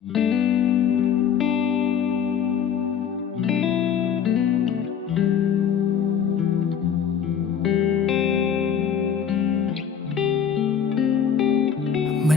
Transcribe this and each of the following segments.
มั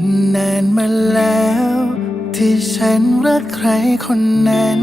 นนานมาแล้ว ที่ฉันรักใครคนนั้น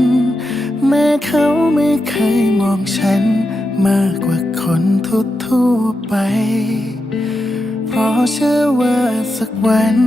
แม้เขาไม่เคยมองฉัน มากกว่าคนทั่วๆไป เพราะเชื่อว่าสักวัน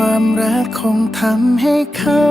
ความรักคงทำให้เขา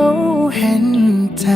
เห็นใจ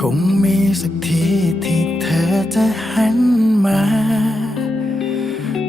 คงมีสักทีที่เธอจะหันมา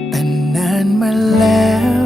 แต่นานมาแล้ว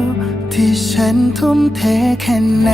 ที่ฉันทุ่มเทแค่ไหน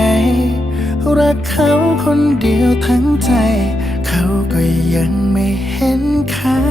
รักเขาคนเดียวทั้งใจ เขาก็ยังไม่เห็นค่า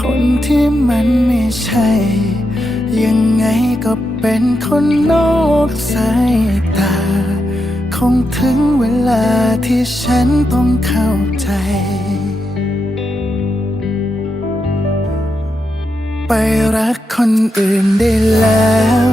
คนที่มันไม่ใช่ ก็เป็นคนนอกสายตา คงถึงเวลาที่ฉันต้องเข้าใจ ไปรักคนอื่นได้แล้ว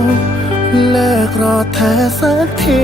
เลิกรอเธอสักที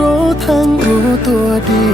รู้ทั้งรู้ตัวดี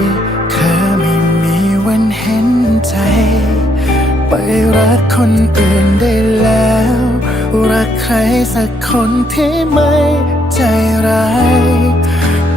เธอไม่มีวันเห็นใจ ไปรักคนอื่นได้แล้ว รักใครสักคนที่ไม่ใจร้าย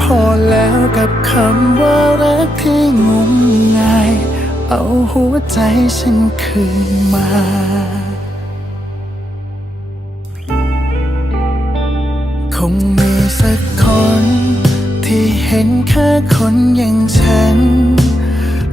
พอแล้วกับคำว่ารักที่งมงาย เอาหัวใจฉันคืนมาคงมีสักคน ที่เห็นค่าคนอย่างฉัน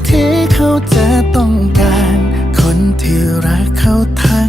ที่เขาจะต้องการ คนที่รักเขาทั้ง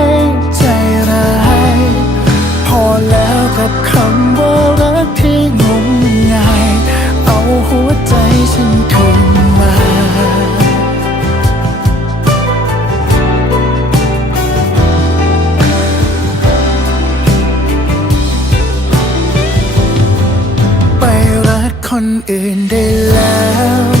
คนอื่นได้แล้ว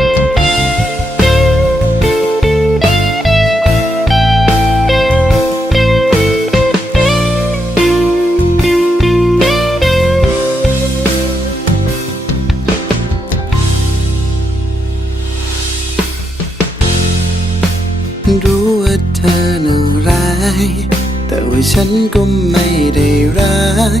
แต่ว่าฉันก็ไม่ได้รัก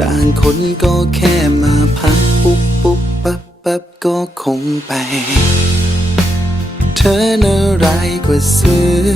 ต่างคนก็แค่มาพักปุ๊บปุ๊บปั๊บปั๊บก็คงไป เธอน่าร้ายกว่าเสือ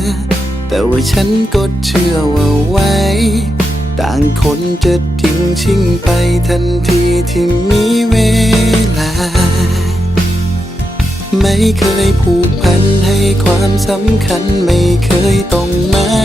แต่ว่าฉันก็เชื่อว่าไว้ ต่างคนจะทิ้งชิงไปทันทีที่มีเวลาไม่เคยผูกพันให้ความสำคัญไม่เคยต้อง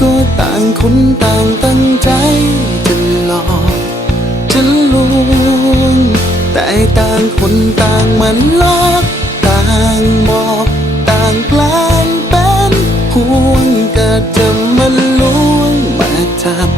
ก็ต่างคนต่างตั้งใจจะหลอกจะลวงแต่ต่างคนต่างมันลอกต่างบอกต่างแกลางเป็นห่วงก็จะมันลวงมาจับ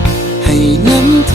ให้น้ำใจ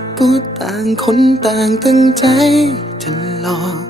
ก็ต่างคนต่างตั้งใจจะหลอก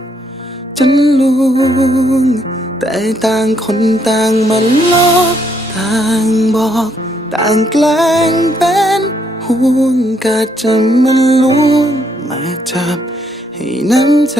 จะลวง แต่ต่างคนต่างมันลอกต่างบอก ต่างแกล้งเป็นห่วงก็จะมาลวงมาจับให้น้ำใจ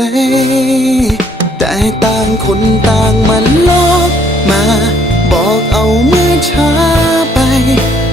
แต่ต่างคนต่างมันลอกมา บอกเอาเมื่อช้าไป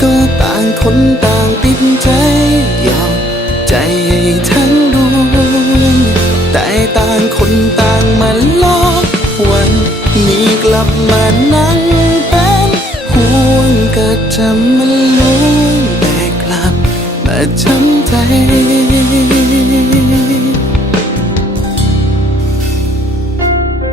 ก็ต่างคนต่างปิดใจยอม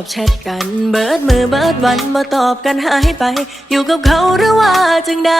อบแชทกัน เบิดมือเบิดวันบ่ตอบกันหายไป อยู่กับเขาหรือว่าจังใด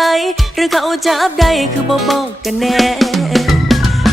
หรือเขาจับได้คือบ่บอกกันแน่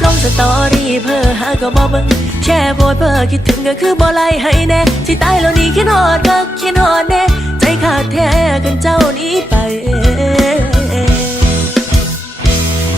ลงสตอรี่เพื่อหาก็บ่เบิ่งแชร์โพสเพื่อคิดถึงก็คือบ่ไล่ให้แน่สิตายแล้วนี่คิดฮอดก็คิดฮอดแน่ใจขาดแท้กันเจ้านี้ไป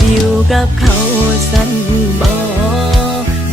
อยู่กับเขาสั้นบ่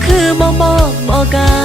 คือบ่บอกบ่กล่า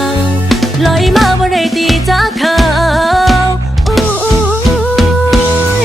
ว ลอยมาบ่ได้ตีจากเขาอู้ย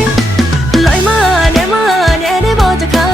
ลอยมาแน่มาแน่ได้บ่จากเขา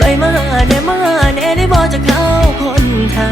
ลอยมาแน่มาแน่ได้บ่จากเขาคนทา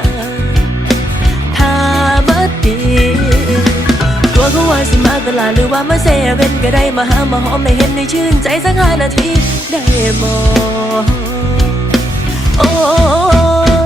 งถ้าบ่ดีกลัวเขาว่าสิมาตลาดหรือว่ามาเซเว่นก็ได้มาหามาหอมไม่เห็นในชื่นใจสักห้านาทีได้บ่โอ้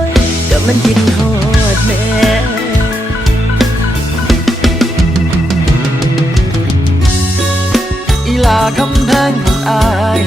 ยก็มันกินฮอม ลาคำแพงของอาย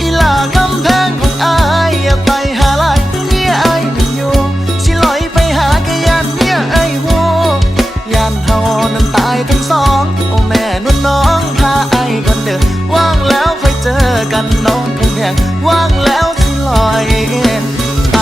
อีลาคำแพงของอายอย่าไปหาลายเนี่ยอายมันอยู่สิลอยไปหากยานเนี่ยไอ้หัวยานเฮานั้นตายทั้งสองโอ้แม่นวลน้องพาไอ้ก่อนเด้อว่างแล้วค่อยเจอกันน้องคงแพงว่างแล้วสิลอยไป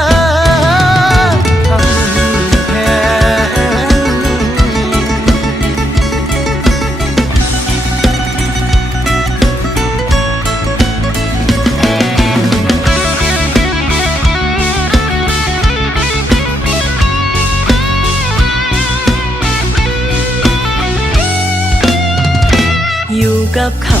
กับเขา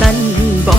สั้นบ่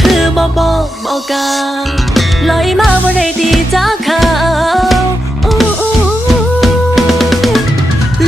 คือบ่บอกบ่กล่าวลอยมาบ่ได้ดีจากเขาอู้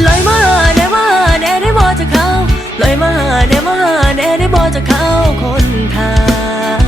ลอยมาแน่มาแน่ได้บ่จากเขาลอยมาแน่มาแน่ได้บ่จากเขาคนทาง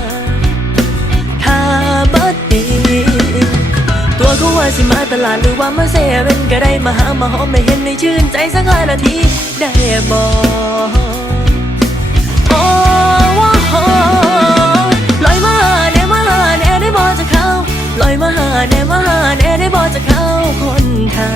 ถ้าบ่ดีตัวเขาว่าสิมาตลาดหรือว่ามาเซเว่นก็ได้มาหามาหอมไม่เห็นในชื่นใจสักห้านาทีได้บ่ ลอยมาแน่มาแน่ได้บอกจะเข้าคนทา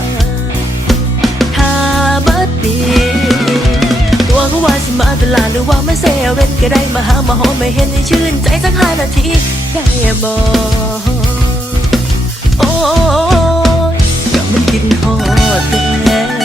งถ้าบัดดีตัวก็ว่าสิมาตลาดหรือว่ามาเซเว่นก็ได้มาหามาหอมไม่เห็นในชื่นใจสักห้านาทีได้บอกโอ้ยเป็นไง